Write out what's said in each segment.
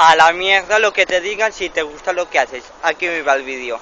A la mierda lo que te digan si te gusta lo que haces. Aquí me va el vídeo.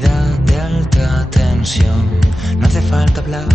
De alta tensión. No hace falta hablar,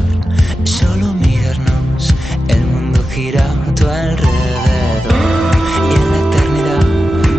solo mirarnos. El mundo gira a tu alrededor. Y en la eternidad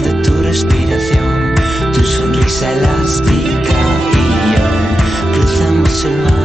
de tu respiración, tu sonrisa elástica y yo cruzamos el mar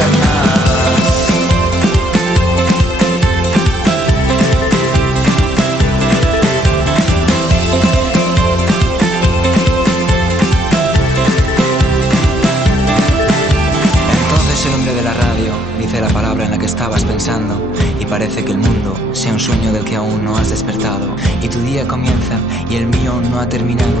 dice la palabra en la que estabas pensando y parece que el mundo sea un sueño del que aún no has despertado y tu día comienza y el mío no ha terminado.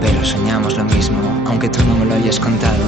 Pero soñamos lo mismo, aunque tú no me lo hayas contado.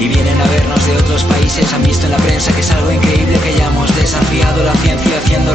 Y vienen a vernos de otros países, han visto en la prensa que es algo increíble que hayamos desafiado la ciencia haciendo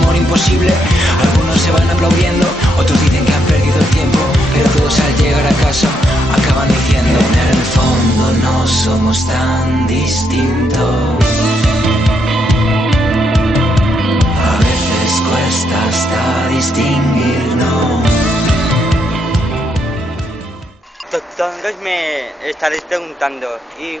Me estaréis preguntando, ¿y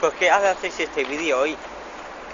por qué haces este vídeo hoy?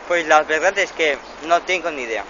Pues la verdad es que no tengo ni idea.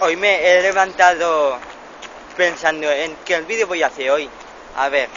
Hoy me he levantado pensando en qué vídeo voy a hacer hoy. A ver,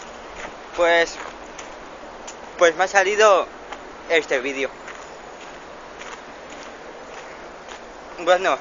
pues, pues me ha salido este vídeo. Bueno,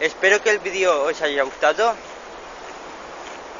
espero que el vídeo os haya gustado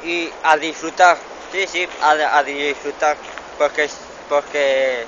y a disfrutar. Sí, sí, a, disfrutar. Porque es porque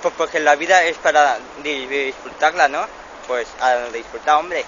pues porque la vida es para di- disfrutarla, ¿no? Pues a disfrutar, hombre.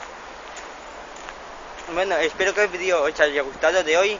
Bueno, espero que el vídeo os haya gustado de hoy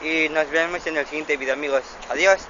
y nos vemos en el siguiente vídeo, amigos. Adiós.